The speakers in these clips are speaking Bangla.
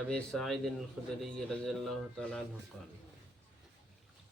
أبي سعيد الخدري رضي الله تعالى عنه قال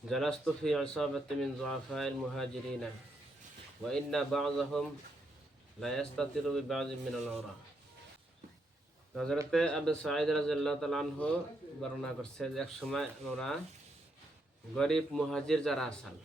جلست في عصابة من ضعفاء المهاجرين وإن بعضهم لا يستطيع ببعض من العراء হজরতে আবু সাইদ রাজিয়াল্লাহ তালাহ বর্ণনা করছে যে এক সময় আমরা গরিব মুহাজির যারা আসাল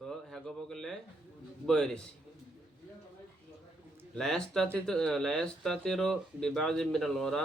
তো হ্যাগো বগলে বই রেছি লায়াস্তাতিরু বিবাজিম মিনাল ওরা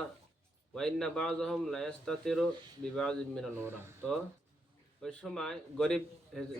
ওয়াইন্না বাজহম লায়াস্তাতিরু বিবাজিম মিনাল ওরা তো ওই সময় গরিব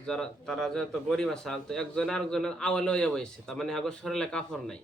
যারা, তারা যেহেতু গরিব আসাল তো একজন আরেকজনের আওয়ালে হয়ে বইছে। তার মানে কাফর নাই।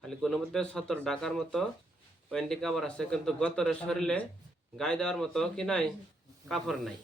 খালি কোনো মধ্যে সতর ডাকার মতো প্যান্টি কাপড় আছে, কিন্তু গতরের শরীরে গায়ে দেওয়ার মতো কি নাই কাপড় নাই।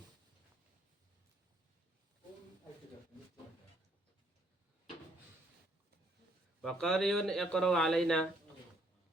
ওয়াকারিউন একরাও আলাইনা।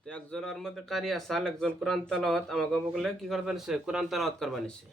তো একজনের মধ্যে কারি আসাল, একজন কোরআন তালাওয়াত, আমাকে বললে কি করবেন সে কোরআন তালাওয়াত করবেন সে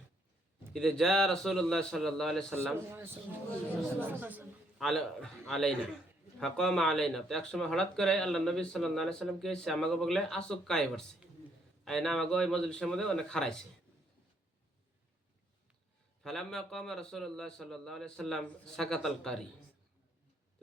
ইদে যা রাসূলুল্লাহ সাল্লাল্লাহু আলাইহি সাল্লাম আলা- আলাইনা, ফাকামা আলাইনা। তো একসময় হঠাৎ করে আল্লাহ নবী সাল্লাল্লাহু আলাইহি সাল্লাম কি হয়েছে? আমাকে বললে, আসুক, কায়ে পড়ছে? আইনা আমাকে ওই মজলিসের মধ্যে অনেক খারাইছে ফালাম্মা কামা রাসূলুল্লাহ সাল্লাল্লাহু আলাইহি সাল্লাম সাকাতাল কারি।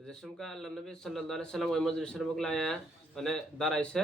তো যে সময় আল্লাহ নবী সাল্লাল্লাহু আলাইহি সাল্লাম ওই মজলিসের মধ্যে আয়া মানে দাঁড়াইছে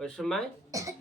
ওই সময়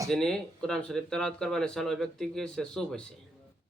যিনি কোরআন শরীফ তেলাওয়াত করবেন এসেছেন ওই ব্যক্তিকে সে চুপ হয়েছে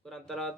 কোরআন তেলাওয়াত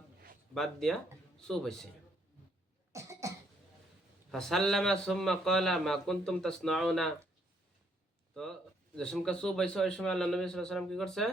বাদ দিয়া চুপ হয়েছে ফাসাল্লামা সুম্মা ক্বালা মা কুনতুম তাসনাউনা তো যে সময় চুপ হয়েছে ওই সময় আল্লাহ নবী সাল্লাল্লাহু আলাইহি সাল্লাম কি করছে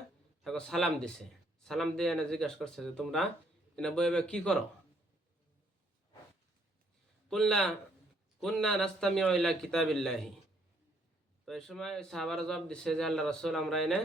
তাকে সালাম দিছে সালাম দিয়ে এনে জিজ্ঞাসা করছে যে তোমরা এনে বই বই কি করো কুল্লা কুন্না নাস্তামিউ ইলা কিতাবিল্লাহি তো এই সময় সাহাবারা জবাব দিছে যে আল্লাহ রাসূল আমরা এনে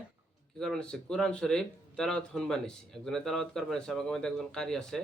কি করবেন কোরআন শরীফ তেলাওয়াত শুনবা নিছি একজনে তেলাওয়াত করবা নিছে আমাদের মধ্যে একজন কারি আছে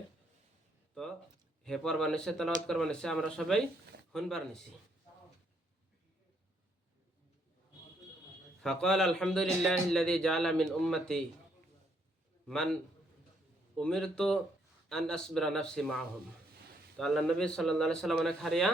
তো হে পড়বা নিছে তেলাওয়াত করবা নিছে আমরা সবাই শুনবার নিছি فقال الحمد لله الذي جعل من أمتي من أمرت أن أصبر نفسي معهم তো আল্লাহ নবী সাল্লাহ সাল্লাম অনেক হারিয়া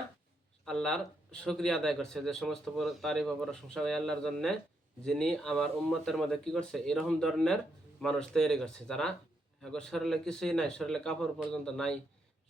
আল্লাহর শুক্রিয়া আদায় করছে যে সমস্ত তারিফ প্রশংসা ওই আল্লাহর জন্য যিনি আমার উম্মতের মধ্যে কি করছে? এরকম ধরনের মানুষ তৈরি করছে। যারা শরীরে কিছুই নাই, শরীরে কাপড় পর্যন্ত নাই,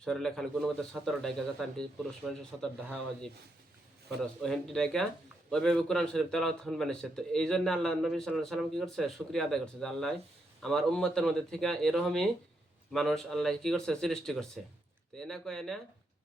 শরীরে খালি কোনো মতে সতর ডাইকা যাতানটি পুরুষ মানুষের সতর ডাহা অজীব খরচ ওহেনটি ডাইকা ওইভাবে কোরআন শরীফ তেলাওয়াত খান বানিয়েছে। তো এই জন্য আল্লাহ নবী সাল্লাহ সাল্লাম কি করছে? শুক্রিয়া আদায় করছে যে আল্লাহ আমার উম্মতের মধ্যে থেকে এরকমই মানুষ আল্লাহ কি করছে? সৃষ্টি করছে। তো এনা কয় এনা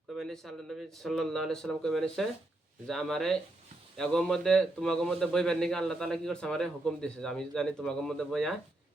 কই বানিয়েছে আল্লাহ নবী সাল্লাহ আলি সাল্লাম কই বানিয়েছে যে আমারে এগোর মধ্যে তোমাগোর মধ্যে বই বানি আল্লাহ তালা কি করছে আমারে হুকুম দিছে যে আমি জানি তোমাগোর মধ্যে বইয়া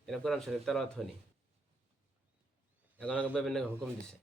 এনে কোরআন শরীফ তেলাওয়াত হনি এখন আগে বই বানি হুকুম দিছে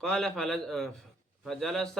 قال فلج- فجلس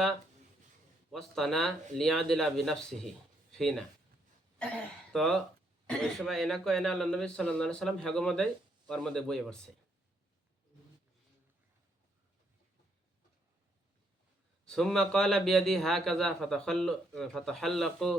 وسطنا ليعدل بنفسه فينا তো ওই সময় এনা কয় এনা আল্লাহ নবী সাল্লাল্লাহু আলাইহি সাল্লাম হেগো মধ্যে ওর মধ্যে বইয়ে পড়ছে সুম্মা কয়লা বিয়াদি হা কাজা ফাতাহল্ল ফাতাহাল্লাকু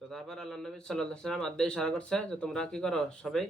তো তারপর আল্লাহ নবী সাল্লাহ সাল্লাম আদ্যই সারা করছে যে তোমরা কি করো সবাই?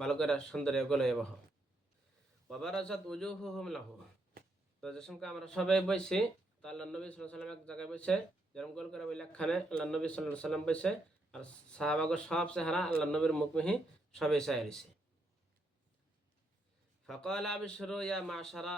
ভালো করে সুন্দর এগুলো এবহ বাবার আজাদ উজু হুম লাহু। তো যে সময় আমরা সবাই বইছি, তো আল্লাহ নবী সাল্লাহ সাল্লাম এক জায়গায় বসে যেরকম গোল করে ওই খানে আল্লাহ নবী সাল্লাহ সাল্লাম বসে আর সাহাবাগর সব চেহারা আল্লাহ নবীর মুখমিহি সবাই চাই রয়েছে ফকল আবিসরু ইয়া মা সারা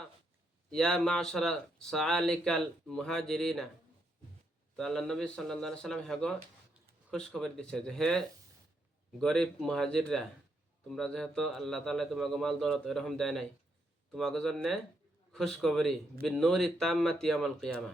या माशर सालिकल मुहाजरी तो अल्लाह नबी सल्लाम हेगो खुशखबर दी है हे गरीब मुहाजिरा तुम्हारा जेहेत अल्लाह तला तुमको माल दौलत ओर दे तुमको जन्ने खुशखबरी बी नूर इतम्मा तियामल कियामा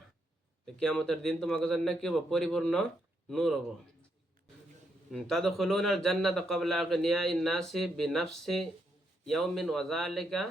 तो क्या दिन तुमको जन्ने कि परिपूर्ण नूर हब तद खुलून जन्नत कबला नियाई नासी बी यौमिन वजालिका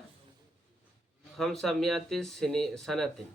খামসা মিয়াতি সিনি সানাতিন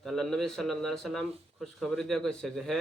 তো আল্লাহ নবী আলাইহি সাল্লাম খুশখবরি দিয়ে কইছে যে, হে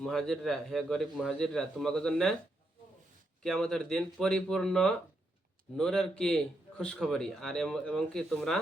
মুহাজিররা, হে গরিব মুহাজিররা, তোমাকে জন্য কিয়ামতের দিন পরিপূর্ণ নূরের কি খুশখবরি? আর এবং কি তোমরা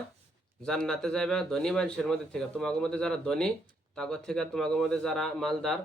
জান্নাতে যাইবা? ধনী মানুষের মধ্যে থেকে। তোমাদের মধ্যে যারা ধনী তাগর থেকে তোমাদের মধ্যে যারা মালদার,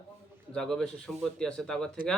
যাগো বেশি সম্পত্তি আছে তাগর থেকে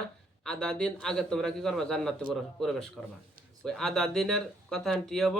আধা দিন আগে তোমরা কি করবা? জান্নাতে প্রবেশ করবা। ওই আধা দিনের কথা হব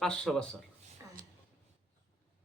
পাঁচশো বছর।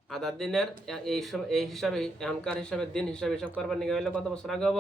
আধা দিনের এই এই হিসাবে, এখনকার হিসাবে, দিন হিসাবে হিসাব করবার নিয়ে গেলে কত বছর আগে হব?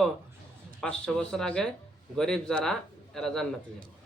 পাঁচশো বছর আগে গরিব যারা, এরা জান্নাতে যাবে।